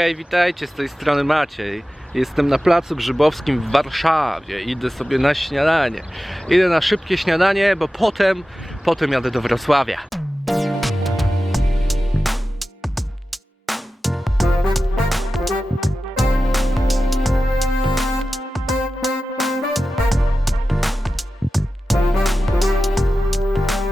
Hej, witajcie, z tej strony Maciej. Jestem na Placu Grzybowskim w Warszawie. Idę sobie na śniadanie. Idę na szybkie śniadanie, bo potem, potem jadę do Wrocławia.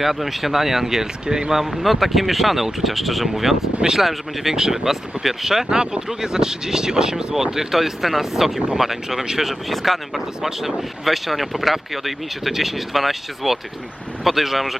Zjadłem śniadanie angielskie i mam no takie mieszane uczucia, szczerze mówiąc. Myślałem, że będzie większy wypas, to po pierwsze. No a po drugie za 38 zł to jest cena z sokiem pomarańczowym, świeżo wyciskanym, bardzo smacznym. Weźcie na nią poprawkę i odejmijcie te 10-12 zł. Podejrzewam, że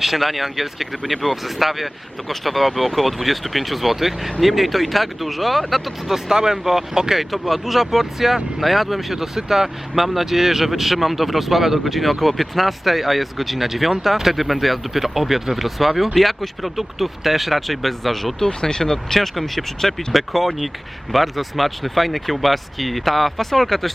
śniadanie angielskie, gdyby nie było w zestawie, to kosztowałoby około 25 zł. Niemniej to i tak dużo na to, co dostałem, bo okej, to była duża porcja, najadłem się dosyta. Mam nadzieję, że wytrzymam do Wrocławia do godziny około 15, a jest godzina 9. Wtedy będę jadł dopiero obiad we Wrocławiu. Jakość produktów też raczej bez zarzutów, w sensie no ciężko mi się przyczepić. Bekonik, bardzo smaczny, fajne kiełbaski. Ta fasolka też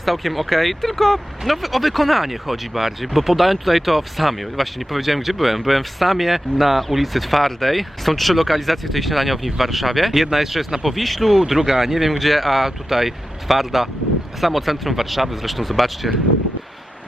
całkiem ok, tylko no o wykonanie chodzi bardziej, bo podałem tutaj to w Samie. Właśnie nie powiedziałem gdzie byłem. Byłem w Samie na ulicy Twardej. Są trzy lokalizacje tej śniadaniowni w Warszawie. Jedna jeszcze jest na Powiślu, druga nie wiem gdzie, a tutaj Twarda, samo centrum Warszawy, zresztą zobaczcie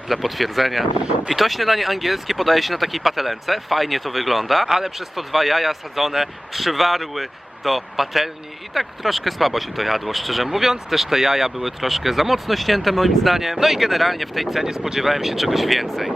dla potwierdzenia. I to śniadanie angielskie podaje się na takiej patelence. Fajnie to wygląda, ale przez to dwa jaja sadzone przywarły do patelni i tak troszkę słabo się to jadło, szczerze mówiąc. Też te jaja były troszkę za mocno ścięte moim zdaniem. No i generalnie w tej cenie spodziewałem się czegoś więcej.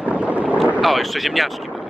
O, jeszcze ziemniaczki były.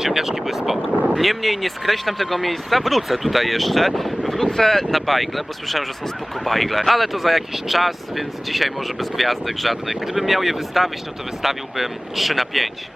Ziemniaczki były spoko. Niemniej nie skreślam tego miejsca, wrócę tutaj jeszcze. Wrócę na bajgle, bo słyszałem, że są spoko bajgle. Ale to za jakiś czas, więc dzisiaj może bez gwiazdek żadnych. Gdybym miał je wystawić, no to wystawiłbym 3 na 5.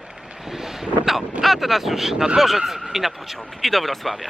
No, a teraz już na dworzec i na pociąg. I do Wrocławia.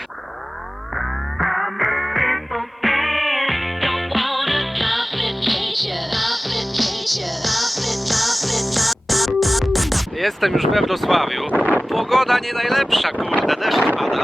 Jestem już we Wrocławiu. Pogoda nie najlepsza, kurde,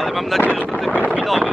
ale mam nadzieję, że to tylko chwilowy.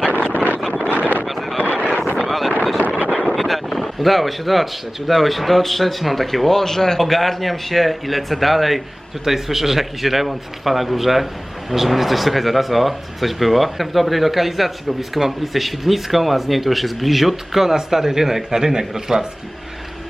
Tak też prognoza pogody pokazywała, więc ale tutaj się porobiło. Idę. Udało się dotrzeć, udało się dotrzeć, mam takie łoże, ogarniam się i lecę dalej. Tutaj słyszę, że jakiś remont trwa na górze. Może będzie coś słychać zaraz, o, co- coś było. Jestem w dobrej lokalizacji, bo blisko mam ulicę Świdnicką, a z niej to już jest bliziutko na stary rynek, na rynek wrocławski.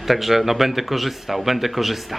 Także no będę korzystał, będę korzystał.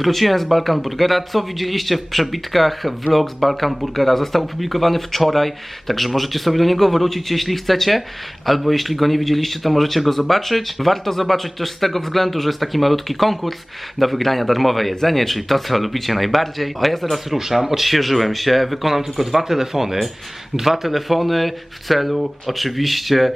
Wróciłem z Balkan Burgera. Co widzieliście w przebitkach? Vlog z Balkan Burgera został opublikowany wczoraj, także możecie sobie do niego wrócić, jeśli chcecie, albo jeśli go nie widzieliście, to możecie go zobaczyć. Warto zobaczyć też z tego względu, że jest taki malutki konkurs do wygrania darmowe jedzenie, czyli to, co lubicie najbardziej. A ja zaraz ruszam, odświeżyłem się, wykonam tylko dwa telefony. Dwa telefony w celu oczywiście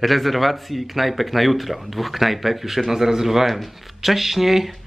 rezerwacji knajpek na jutro. Dwóch knajpek, już jedno zarezerwowałem wcześniej.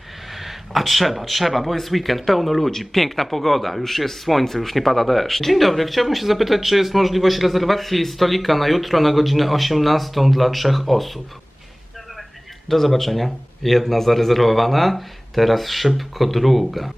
A trzeba, trzeba, bo jest weekend, pełno ludzi, piękna pogoda, już jest słońce, już nie pada deszcz. Dzień dobry, chciałbym się zapytać, czy jest możliwość rezerwacji stolika na jutro na godzinę 18 dla trzech osób. Do zobaczenia. Jedna zarezerwowana, teraz szybko druga.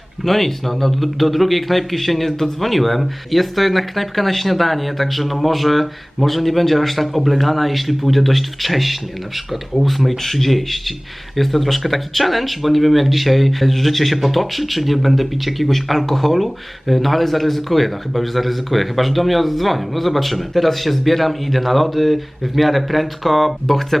No nic, no, no do, drugiej knajpki się nie dodzwoniłem. Jest to jednak knajpka na śniadanie, także no może, może nie będzie aż tak oblegana, jeśli pójdę dość wcześnie, na przykład o 8.30. Jest to troszkę taki challenge, bo nie wiem jak dzisiaj życie się potoczy, czy nie będę pić jakiegoś alkoholu, no ale zaryzykuję, no chyba już zaryzykuję, chyba że do mnie oddzwonią, no zobaczymy. Teraz się zbieram i idę na lody w miarę prędko, bo chcę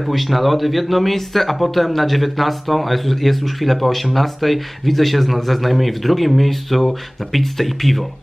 pójść na lody w jedno miejsce, a potem na 19, a jest, już- jest już chwilę po 18, widzę się z, ze znajomymi w drugim miejscu na pizzę i piwo.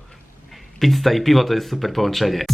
Pizza i piwo to jest super połączenie.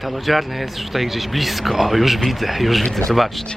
Ta lodziarnia jest już tutaj gdzieś blisko. O, już widzę, już widzę, zobaczcie.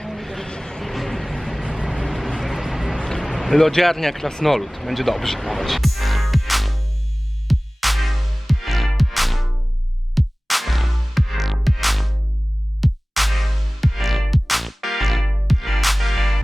Lodziarnia Krasnolud. Będzie dobrze. Chodź.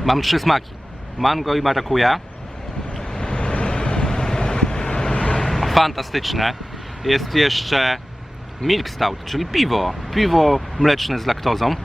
Mam trzy smaki. Mango i marakuja. Fantastyczne. Jest jeszcze milk stout, czyli piwo. Piwo mleczne z laktozą.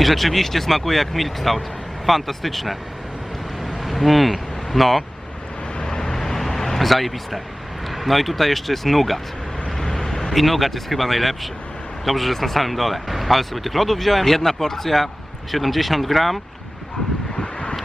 I rzeczywiście smakuje jak milk stout. Fantastyczne. Mm, no. Zajebiste. No i tutaj jeszcze jest nougat. I nougat jest chyba najlepszy. Dobrze, że jest na samym dole. Ale sobie tych lodów wziąłem. Jedna porcja 70 gram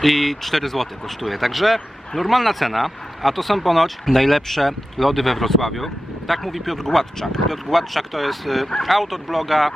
i 4 zł kosztuje. Także normalna cena, a to są ponoć najlepsze lody we Wrocławiu. Tak mówi Piotr Gładczak. Piotr Gładczak to jest y, autor bloga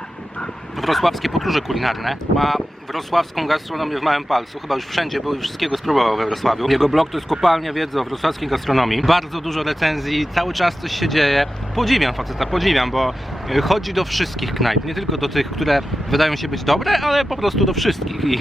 Wrocławskie Podróże Kulinarne. Ma wrocławską gastronomię w małym palcu. Chyba już wszędzie był i wszystkiego spróbował we Wrocławiu. Jego blog to jest kopalnia wiedzy o wrocławskiej gastronomii. Bardzo dużo recenzji, cały czas coś się dzieje. Podziwiam faceta, podziwiam, bo y, chodzi do wszystkich knajp. Nie tylko do tych, które wydają się być dobre, ale po prostu do wszystkich. I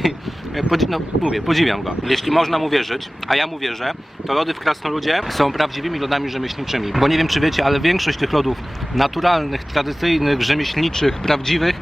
podzi- no, mówię, podziwiam go. Jeśli można mu wierzyć, a ja mu wierzę, to lody w Krasnoludzie są prawdziwymi lodami rzemieślniczymi. Bo nie wiem, czy wiecie, ale większość tych lodów naturalnych, tradycyjnych, rzemieślniczych, prawdziwych,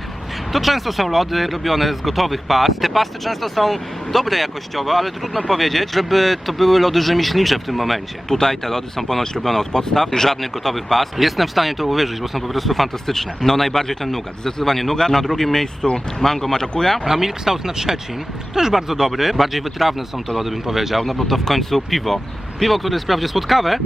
to często są lody robione z gotowych past. Te pasty często są dobre jakościowo, ale trudno powiedzieć, żeby to były lody rzemieślnicze w tym momencie. Tutaj te lody są ponoć robione od podstaw, żadnych gotowych past. Jestem w stanie to uwierzyć, bo są po prostu fantastyczne. No najbardziej ten nougat, zdecydowanie nougat. Na drugim miejscu mango marakuja, a milk stout na trzecim. Też bardzo dobry. Bardziej wytrawne są to lody, bym powiedział, no bo to w końcu piwo. Piwo, które jest wprawdzie słodkawe,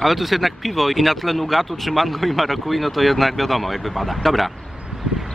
ale to jest jednak piwo i na tle nugatu czy mango i marakui, no to jednak wiadomo jak wypada. Dobra,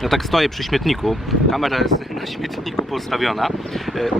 ja tak stoję przy śmietniku. Kamera jest na śmietniku postawiona.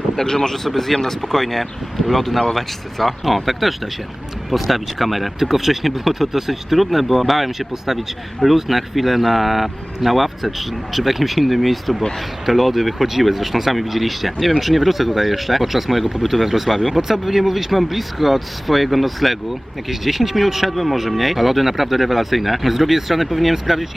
e, Także może sobie zjem na spokojnie lody na ławeczce, co? O, tak też da się postawić kamerę. Tylko wcześniej było to dosyć trudne, bo bałem się postawić luz na chwilę na, na ławce czy, czy w jakimś innym miejscu, bo te lody wychodziły. Zresztą sami widzieliście. Nie wiem, czy nie wrócę tutaj jeszcze podczas mojego pobytu we Wrocławiu. Bo co by nie mówić, mam blisko od swojego noclegu. Jakieś 10 minut szedłem, może mniej. A lody naprawdę rewelacyjne. Z drugiej strony powinienem sprawdzić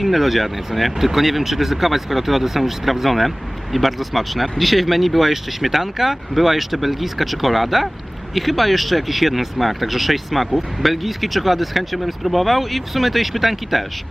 inne lodziarnie, co nie? Tylko nie wiem, czy ryzykować, skoro te lody są już sprawdzone i bardzo smaczne. Dzisiaj w menu była jeszcze śmietanka, była jeszcze belgijska czekolada i chyba jeszcze jakiś jeden smak, także sześć smaków. Belgijskiej czekolady z chęcią bym spróbował i w sumie tej śmietanki też.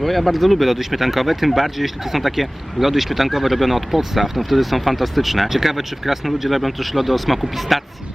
Bo ja bardzo lubię lody śmietankowe, tym bardziej jeśli to są takie lody śmietankowe robione od podstaw, to wtedy są fantastyczne. Ciekawe, czy w Krasnoludzie robią też lody o smaku pistacji.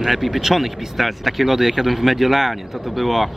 Najlepiej pieczonych pistacji. Takie lody jak jadłem w Mediolanie, to to było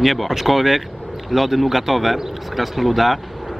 niebo. Aczkolwiek lody nugatowe z Krasnoluda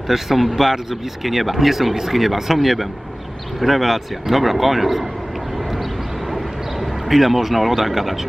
też są bardzo bliskie nieba. Nie są bliskie nieba, są niebem. Rewelacja. Dobra, koniec. Ile można o lodach gadać?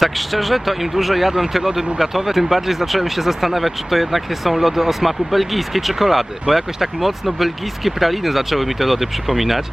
Tak szczerze, to im dłużej jadłem te lody nugatowe, tym bardziej zacząłem się zastanawiać, czy to jednak nie są lody o smaku belgijskiej czekolady. Bo jakoś tak mocno belgijskie praliny zaczęły mi te lody przypominać,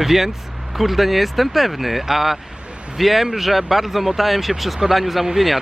więc kurde nie jestem pewny, a wiem, że bardzo motałem się przy składaniu zamówienia.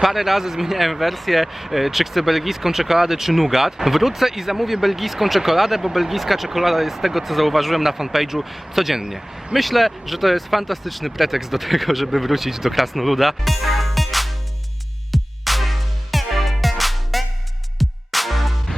Parę razy zmieniałem wersję, e, czy chcę belgijską czekoladę, czy nugat. Wrócę i zamówię belgijską czekoladę, bo belgijska czekolada jest z tego, co zauważyłem na fanpage'u codziennie. Myślę, że to jest fantastyczny pretekst do tego, żeby wrócić do Krasnoluda.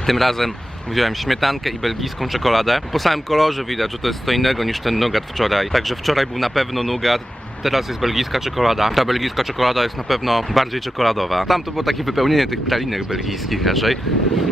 Tym razem wziąłem śmietankę i belgijską czekoladę. Po samym kolorze widać, że to jest co innego niż ten nugat wczoraj. Także wczoraj był na pewno nugat. Teraz jest belgijska czekolada. Ta belgijska czekolada jest na pewno bardziej czekoladowa. Tam to było takie wypełnienie tych pralinek belgijskich raczej.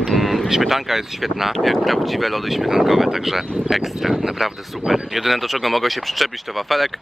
Mm, śmietanka jest świetna, jak prawdziwe lody śmietankowe, także ekstra, naprawdę super. Jedyne do czego mogę się przyczepić to wafelek.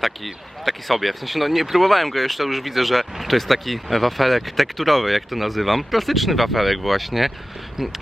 Taki, taki sobie. W sensie, no nie próbowałem go jeszcze, już widzę, że to jest taki wafelek tekturowy, jak to nazywam. Klasyczny wafelek właśnie.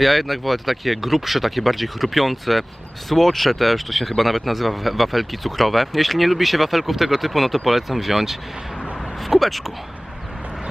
Ja jednak wolę te takie grubsze, takie bardziej chrupiące, słodsze też, to się chyba nawet nazywa wa- wafelki cukrowe. Jeśli nie lubi się wafelków tego typu, no to polecam wziąć w kubeczku.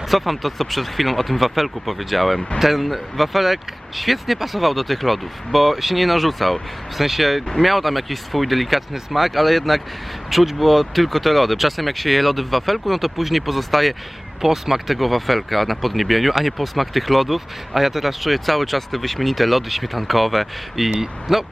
Cofam to, co przed chwilą o tym wafelku powiedziałem. Ten wafelek świetnie pasował do tych lodów, bo się nie narzucał. W sensie miał tam jakiś swój delikatny smak, ale jednak czuć było tylko te lody. Czasem jak się je lody w wafelku, no to później pozostaje posmak tego wafelka na podniebieniu, a nie posmak tych lodów. A ja teraz czuję cały czas te wyśmienite lody śmietankowe i no,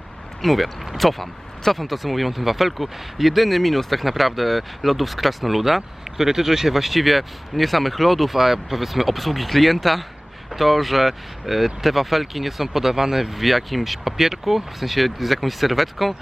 mówię, cofam. Cofam to, co mówiłem o tym wafelku. Jedyny minus tak naprawdę lodów z Krasnoluda, który tyczy się właściwie nie samych lodów, a powiedzmy obsługi klienta, to, że e, te wafelki nie są podawane w jakimś papierku, w sensie z jakąś serwetką,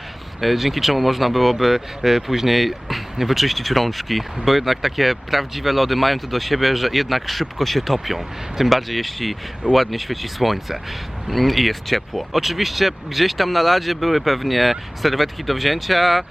e, dzięki czemu można byłoby e, później wyczyścić rączki, bo jednak takie prawdziwe lody mają to do siebie, że jednak szybko się topią, tym bardziej jeśli ładnie świeci słońce mm, i jest ciepło. Oczywiście gdzieś tam na ladzie były pewnie serwetki do wzięcia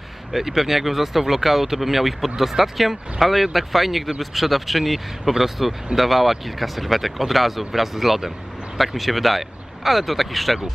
i pewnie jakbym został w lokalu, to bym miał ich pod dostatkiem, ale jednak fajnie, gdyby sprzedawczyni po prostu dawała kilka serwetek od razu wraz z lodem. Tak mi się wydaje. Ale to taki szczegół.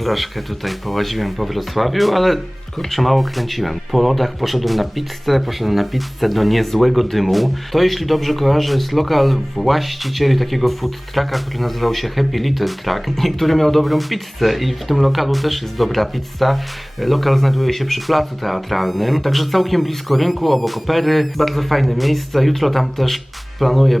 Troszkę tutaj połaziłem po Wrocławiu, ale kurczę, mało kręciłem. Po lodach poszedłem na pizzę, poszedłem na pizzę do niezłego dymu. To jeśli dobrze kojarzę jest lokal właścicieli takiego food trucka, który nazywał się Happy Little Truck i który miał dobrą pizzę i w tym lokalu też jest dobra pizza. Lokal znajduje się przy placu teatralnym, także całkiem blisko rynku, obok opery. Bardzo fajne miejsce. Jutro tam też planuję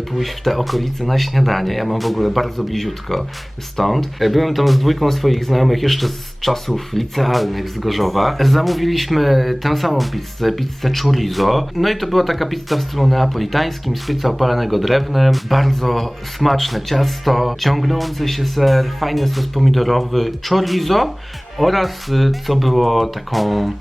pójść w te okolice na śniadanie. Ja mam w ogóle bardzo bliziutko stąd. Byłem tam z dwójką swoich znajomych jeszcze z czasów licealnych z Gorzowa. Zamówiliśmy tę samą pizzę, pizzę chorizo. No i to była taka pizza w stylu neapolitańskim, z pizza opalanego drewnem. Bardzo smaczne ciasto, ciągnący się ser, fajny sos pomidorowy, chorizo oraz y, co było taką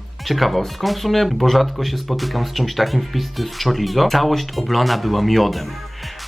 ciekawostką w sumie, bo rzadko się spotykam z czymś takim w pizzy z chorizo. Całość oblona była miodem.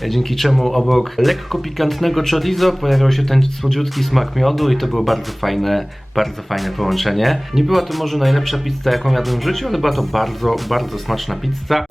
e, Dzięki czemu obok lekko pikantnego chorizo pojawiał się ten słodziutki smak miodu i to było bardzo fajne, bardzo fajne połączenie. Nie była to może najlepsza pizza jaką jadłem w życiu, ale była to bardzo, bardzo smaczna pizza.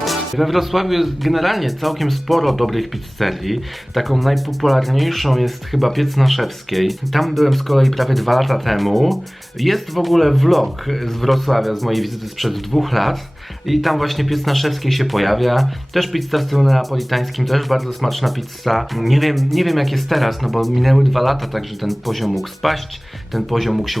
We Wrocławiu jest generalnie całkiem sporo dobrych pizzerii. Taką najpopularniejszą jest chyba Piec na Szewskiej. Tam byłem z kolei prawie dwa lata temu. Jest w ogóle vlog z Wrocławia, z mojej wizyty sprzed dwóch lat. I tam właśnie Piec Szewskiej się pojawia. Też pizza w stylu neapolitańskim, też bardzo smaczna pizza. Nie wiem, nie wiem jak jest teraz, no bo minęły dwa lata, także ten poziom mógł spaść, ten poziom mógł się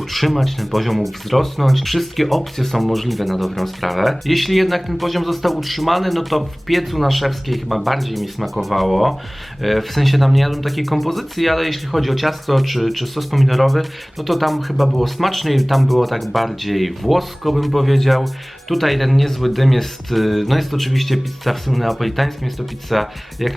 utrzymać, ten poziom mógł wzrosnąć. Wszystkie opcje są możliwe na dobrą sprawę. Jeśli jednak ten poziom został utrzymany, no to w piecu na Szewskiej chyba bardziej mi smakowało. E, W sensie tam nie jadłem takiej kompozycji, ale jeśli chodzi o ciasto czy, czy sos pomidorowy, no to tam chyba było smaczniej, tam było tak bardziej włosko bym powiedział. Tutaj ten niezły dym jest, y, no jest oczywiście pizza w stylu neapolitańskim, jest to pizza jak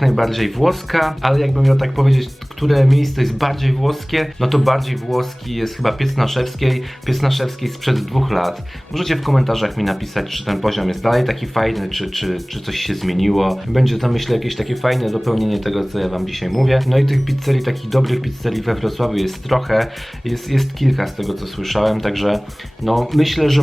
najbardziej włoska, ale jakbym miał tak powiedzieć, które miejsce jest bardziej włoskie, no to bardziej włoski jest chyba Piec na Szewskiej, Piec na Szewskiej sprzed dwóch lat. Możecie w komentarzach mi napisać, czy ten poziom jest dalej taki fajny, czy, czy, czy coś się zmieniło. Będzie to myślę jakieś takie fajne dopełnienie tego, co ja wam dzisiaj mówię. No i tych pizzerii, takich dobrych pizzerii we Wrocławiu jest trochę, jest, jest kilka z tego, co słyszałem, także no myślę, że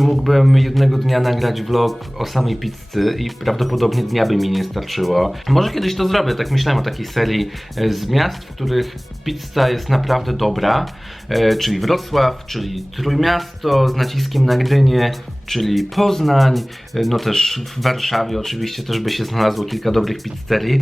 mógłbym jednego dnia nagrać vlog o samej pizzy i prawdopodobnie dnia by mi nie starczyło. Może kiedyś to zrobię, tak myślałem o takiej serii e, z miast, w których pizza jest naprawdę dobra, e, czyli Wrocław, czyli Trójmiasto z naciskiem na Gdynię, czyli Poznań, e, no też w Warszawie oczywiście też by się znalazło kilka dobrych pizzerii.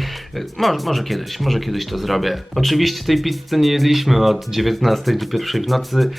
Może, może kiedyś, może kiedyś to zrobię. Oczywiście tej pizzy nie jedliśmy od 19 do 1 w nocy.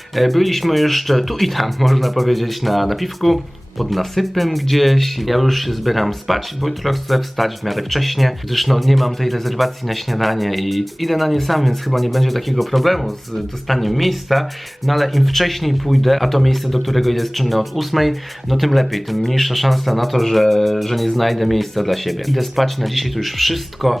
Byliśmy jeszcze tu i tam, można powiedzieć, na napiwku pod nasypem gdzieś. Ja już się zbieram spać, bo jutro chcę wstać w miarę wcześnie, gdyż no nie mam tej rezerwacji na śniadanie i idę na nie sam, więc chyba nie będzie takiego problemu z dostaniem miejsca. No ale im wcześniej pójdę, a to miejsce, do którego jest czynne od 8, no tym lepiej, tym mniejsza szansa na to, że, że nie znajdę miejsca dla siebie. Idę spać, na dzisiaj to już wszystko.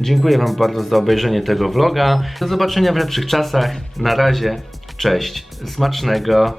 Dziękuję Wam bardzo za obejrzenie tego vloga. Do zobaczenia w lepszych czasach. Na razie, cześć, smacznego.